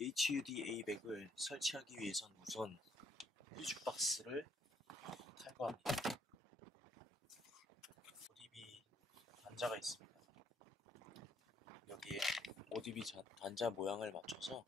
HUD A백을 설치하기 위해선 우선 뮤직 박스를 탈거합니다. ODB 단자가 있습니다. 여기에 ODB 자- 단자 모양을 맞춰서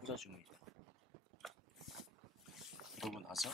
꽂아줍니다. 그러고 나서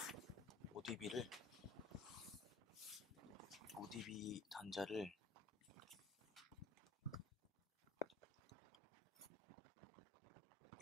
ODB를 ODB 단자를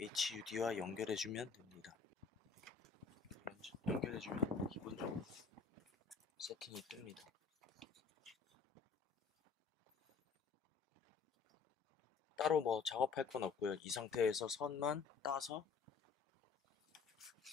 HUD와 연결해주면 됩니다. 연결해주면 기본적으로 세팅이 뜹니다. 따로 뭐 작업할 건 없고요. 이 상태에서 선만 따서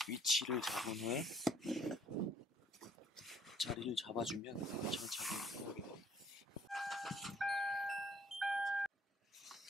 위치를 잡은 후에 자리를 잡아주면 장착이 됩니다.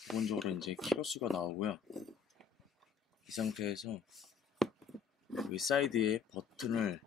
기본적으로 이제 키로수가 나오고요. 이 상태에서 이 사이드에 버튼을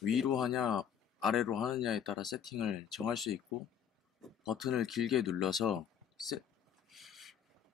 위로 하냐 아래로 하느냐에 따라 세팅을 정할 수 있고 버튼을 길게 눌러서 세-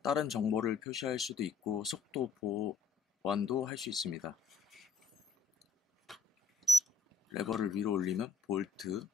다른 정보를 표시할 수도 있고 속도 보완도 할 수 있습니다. 레버를 위로 올리면 볼트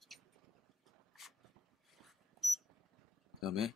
그 다음에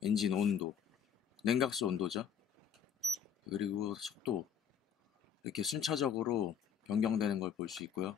엔진 온도 냉각수 온도죠 그리고 속도 이렇게 순차적으로 변경되는 걸 볼 수 있고요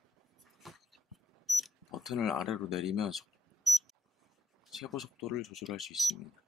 버튼을 아래로 내리면 속- 최고 속도를 조절할 수 있습니다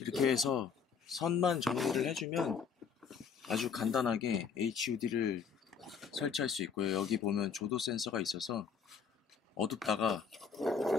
이렇게 해서 선만 정리를 해주면 아주 간단하게 HUD를 설치할 수 있고요. 여기 보면 조도 센서가 있어서 어둡다가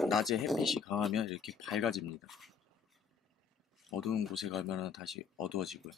낮에 햇빛이 강하면 이렇게 밝아집니다. 어두운 곳에 가면 다시 어두워지고요.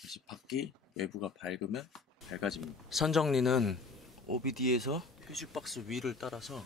다시 밖이 외부가 밝으면 밝아집니다. 선정리는 OBD에서 휴지박스 위를 따라서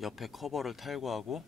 옆에 커버를 탈거하고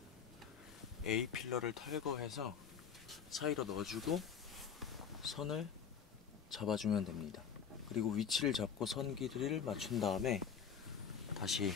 A 필러를 탈거해서 사이로 넣어주고 선을 잡아주면 됩니다. 그리고 위치를 잡고 선 길이를 맞춘 다음에 다시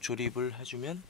조립을 해주면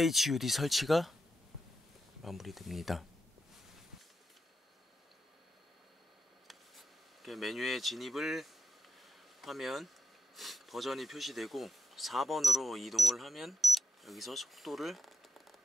HUD 설치가 마무리됩니다. 메뉴에 진입을 하면 버전이 표시되고 4번으로 이동을 하면 여기서 속도를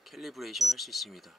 캘리브레이션 할 수 있습니다.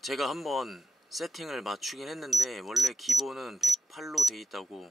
제가 한번 세팅을 맞추긴 했는데 원래 기본은 108로 돼 있다고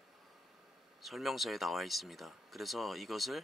설명서에 나와 있습니다. 그래서 이것을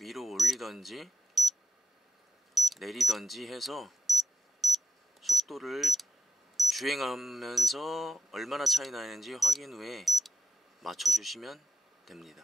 위로 올리던지 내리던지 해서 속도를 주행하면서 얼마나 차이 나는지 확인 후에 맞춰주시면 됩니다.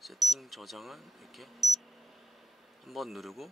세팅 저장은 이렇게 한번 누르고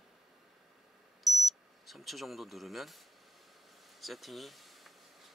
3초 정도 누르면 세팅이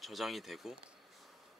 저장이 되고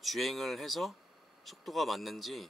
주행을 해서 속도가 맞는지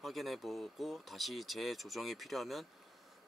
확인해 보고 다시 재조정이 필요하면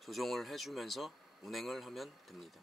조정을 해주면서 운행을 하면 됩니다.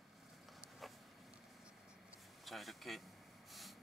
자 이렇게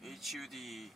HUD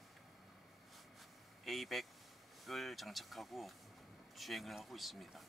A100을 장착하고 주행을 하고 있습니다.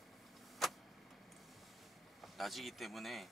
낮이기 때문에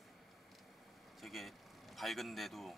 되게 밝은데도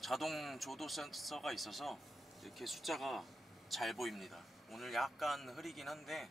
자동 조도 센서가 있어서 이렇게 숫자가 잘 보입니다. 오늘 약간 흐리긴 한데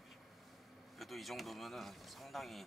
그래도 이 정도면은 상당히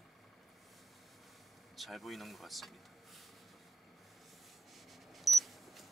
잘 보이는 것 같습니다.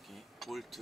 이렇게 볼트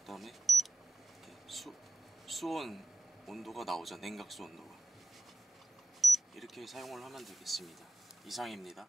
그 다음에 이렇게 수 수온 온도가 나오죠. 냉각수 온도가 이렇게 사용을 하면 되겠습니다. 이상입니다.